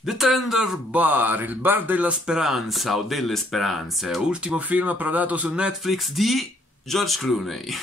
The Tender Bar, il bar della speranza o delle speranze, ultimo film approdato su Netflix di George Clooney.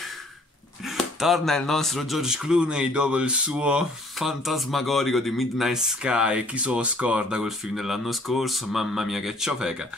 Torna il nostro George Clooney dopo il suo fantasmagorico di Midnight Sky. Chi se lo scorda quel film dell'anno scorso? Mamma mia, che ciofeca!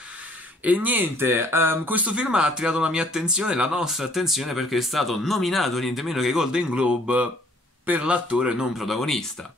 E niente, um, questo film ha attirato la mia attenzione, la nostra attenzione, perché è stato nominato niente meno che Golden Globe per l'attore non protagonista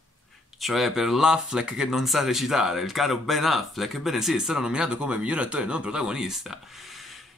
cioè per l'Affleck che non sa recitare, il caro Ben Affleck, ebbene sì, è stato nominato come miglior attore non protagonista.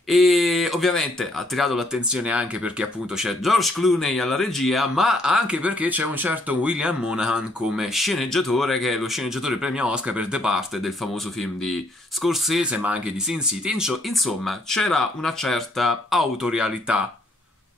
E ovviamente ha attirato l'attenzione anche perché appunto c'è George Clooney alla regia, ma anche perché c'è un certo William Monahan come sceneggiatore, che è lo sceneggiatore premio Oscar per The Part del famoso film di Scorsese, ma anche di Sin City. Insomma, c'era una certa autorialità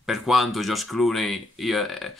per quanto George Clooney... Eh,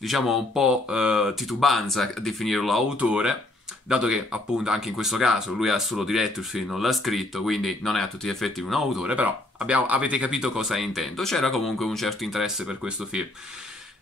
diciamo un po' eh, titubanza a definirlo autore, dato che appunto anche in questo caso lui ha solo diretto il film, non l'ha scritto, quindi non è a tutti gli effetti un autore, però abbiamo, avete capito cosa intendo, c'era comunque un certo interesse per questo film.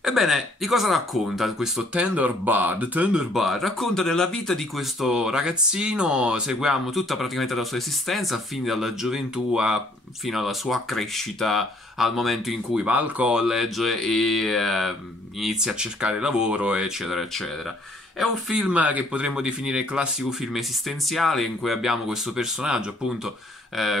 Ebbene, di cosa racconta questo Tender? The Tender Bar racconta della vita di questo ragazzino, seguiamo tutta praticamente la sua esistenza, fin dalla gioventù a, fino alla sua crescita, al momento in cui va al college e eh, inizia a cercare lavoro, eccetera, eccetera. È un film che potremmo definire classico film esistenziale in cui abbiamo questo personaggio, appunto, eh,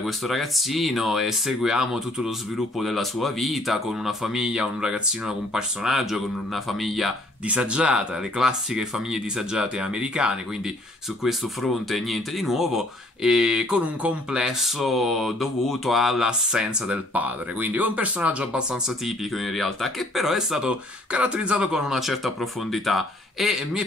questo ragazzino e seguiamo tutto lo sviluppo della sua vita con una famiglia, un ragazzino, un personaggio con una famiglia disagiata, le classiche famiglie disagiate americane, quindi su questo fronte niente di nuovo e con un complesso dovuto all'assenza del padre, quindi un personaggio abbastanza tipico in realtà che però è stato caratterizzato con una certa profondità. E mi è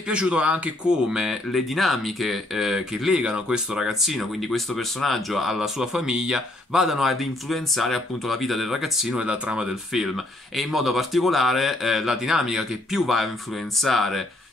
piaciuto anche come le dinamiche eh, che legano questo ragazzino, quindi questo personaggio alla sua famiglia, vadano ad influenzare appunto la vita del ragazzino e la trama del film. E in modo particolare eh, la dinamica che più va a influenzare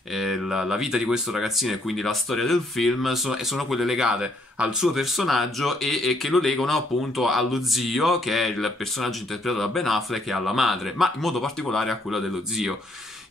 eh, la, la, vita di questo ragazzino e quindi la storia del film so, sono quelle legate al suo personaggio e, e, che lo legano appunto allo zio che è il personaggio interpretato da Ben Affleck e alla madre ma in modo particolare a quello dello zio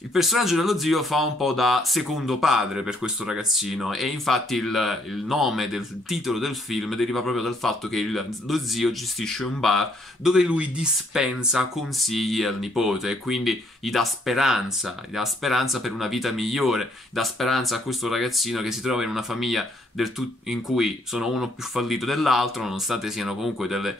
il personaggio dello zio fa un po' da secondo padre per questo ragazzino e infatti il, il nome del titolo del film deriva proprio dal fatto che il, lo zio gestisce un bar dove lui dispensa consigli al nipote e quindi gli dà speranza, gli dà speranza per una vita migliore, dà speranza a questo ragazzino che si trova in una famiglia tut- in cui sono uno più fallito dell'altro, nonostante siano comunque delle,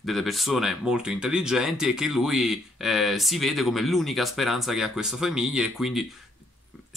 delle persone molto intelligenti e che lui eh, si vede come l'unica speranza che ha questa famiglia e quindi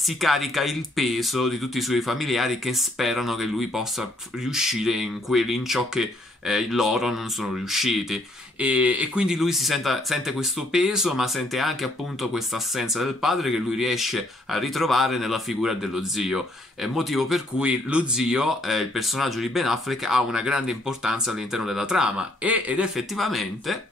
si carica il peso di tutti i suoi familiari che sperano che lui possa riuscire in, quel, in ciò che eh, loro non sono riusciti. E, e quindi lui si senta, sente questo peso ma sente anche appunto questa assenza del padre che lui riesce a ritrovare nella figura dello zio. Eh, motivo per cui lo zio, eh, il personaggio di Ben Affleck ha una grande importanza all'interno della trama. E, ed effettivamente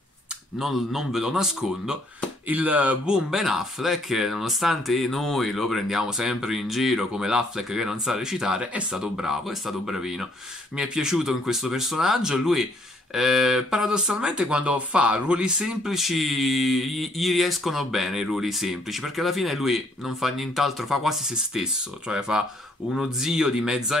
non, non ve lo nascondo il buon Ben Affleck, nonostante noi lo prendiamo sempre in giro come l'Affleck che non sa recitare, è stato bravo, è stato bravino. Mi è piaciuto in questo personaggio. Lui, eh, paradossalmente, quando fa ruoli semplici, gli, gli, riescono bene i ruoli semplici, perché alla fine lui non fa nient'altro, fa quasi se stesso, cioè fa uno zio di mezza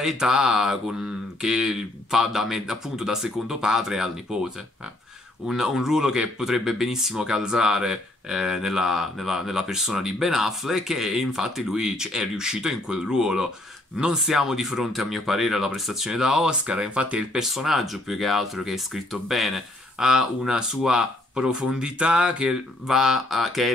età con, che fa da, appunto da secondo padre al nipote. Eh un, un ruolo che potrebbe benissimo calzare eh, nella, nella, nella, persona di Ben Affleck e infatti lui è riuscito in quel ruolo. Non siamo di fronte, a mio parere, alla prestazione da Oscar, infatti è il personaggio più che altro che è scritto bene, ha una sua profondità che, a, che, è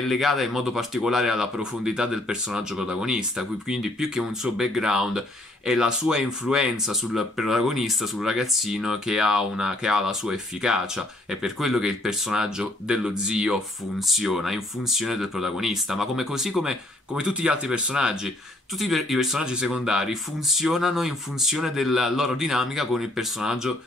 legata in modo particolare alla profondità del personaggio protagonista, quindi più che un suo background è la sua influenza sul protagonista, sul ragazzino che ha, una, che ha la sua efficacia. È per quello che il personaggio dello zio funziona, in funzione del protagonista, ma come, così come, come tutti gli altri personaggi. Tutti i, i personaggi secondari funzionano in funzione della loro dinamica con il personaggio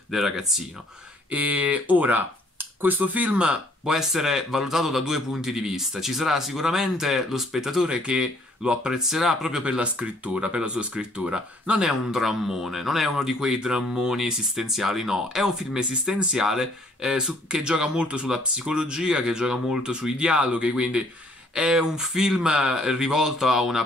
del ragazzino. E ora, questo film può essere valutato da due punti di vista. Ci sarà sicuramente lo spettatore che lo apprezzerà proprio per la scrittura, per la sua scrittura. Non è un drammone, non è uno di quei drammoni esistenziali, no, è un film esistenziale eh, su, che gioca molto sulla psicologia, che gioca molto sui dialoghi, quindi È un film rivolto a una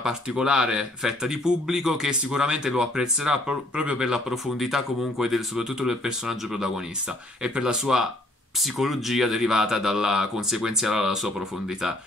particolare fetta di pubblico che sicuramente lo apprezzerà pro- proprio per la profondità comunque del, soprattutto del personaggio protagonista e per la sua psicologia derivata dalla conseguenziale alla sua profondità.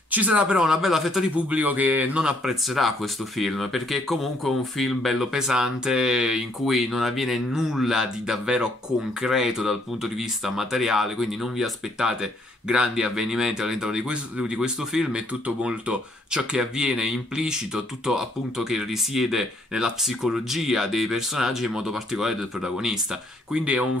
Ci sarà però una bella fetta di pubblico che non apprezzerà questo film, perché è comunque un film bello pesante in cui non avviene nulla di davvero concreto dal punto di vista materiale, quindi non vi aspettate grandi avvenimenti all'interno di questo, di questo film, è tutto molto ciò che avviene implicito, tutto appunto che risiede nella psicologia dei personaggi, in modo particolare del protagonista. Quindi è un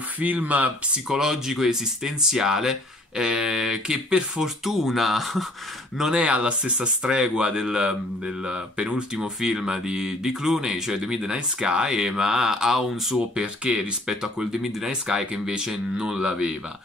film psicologico esistenziale eh, che per fortuna non è alla stessa stregua del, del penultimo film di, di, Clooney, cioè The Midnight Sky, ma ha un suo perché rispetto a quel The Midnight Sky che invece non l'aveva.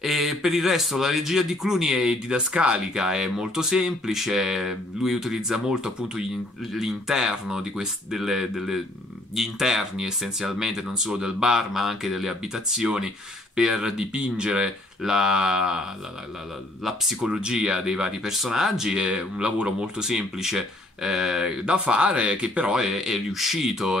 E per il resto la regia di Clooney è didascalica, è molto semplice, lui utilizza molto appunto l'interno di quest- delle, delle, gli interni essenzialmente, non solo del bar ma anche delle abitazioni per dipingere la, la, la, la, psicologia dei vari personaggi. È un lavoro molto semplice eh, da fare, che però è, è riuscito.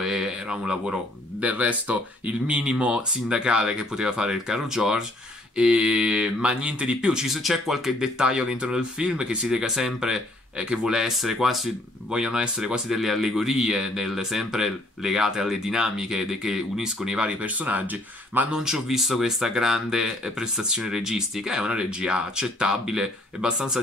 È, era un lavoro del resto il minimo sindacale che poteva fare il caro George. E, ma niente di più. Ci, c'è qualche dettaglio all'interno del film che si lega sempre eh, che vuole essere quasi, vogliono essere quasi delle allegorie, delle, sempre legate alle dinamiche de, che uniscono i vari personaggi, ma non ci ho visto questa grande eh, prestazione registica, è una regia accettabile e abbastanza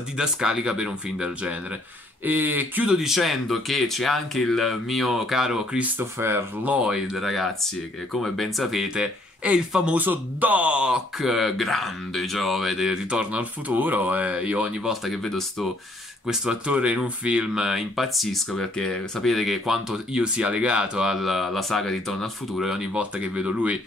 didascalica per un film del genere. E chiudo dicendo che c'è anche il mio caro Christopher Lloyd, ragazzi, che come ben sapete è il famoso Doc, grande Giove del Ritorno al futuro. Eh, io ogni volta che vedo sto questo attore in un film impazzisco perché sapete che quanto io sia legato alla, alla saga di Torno al futuro e ogni volta che vedo lui,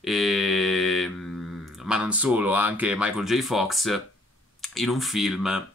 e, ma non solo, anche Michael J. Fox in un film,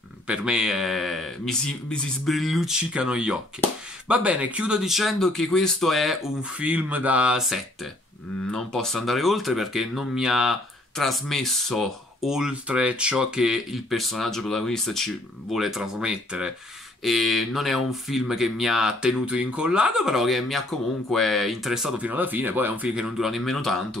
per me è, mi, si, mi si sbrilluccicano gli occhi. Va bene, chiudo dicendo che questo è un film da 7. Non posso andare oltre perché non mi ha trasmesso oltre ciò che il personaggio protagonista ci vuole trasmettere. E non è un film che mi ha tenuto incollato, però che mi ha comunque interessato fino alla fine. Poi è un film che non dura nemmeno tanto.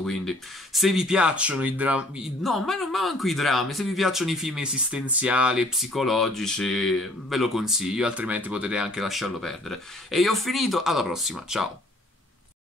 Quindi, se vi piacciono i drammi, no, ma non manco i drammi. Se vi piacciono i film esistenziali e psicologici, ve lo consiglio, altrimenti potete anche lasciarlo perdere. E io ho finito, alla prossima, ciao.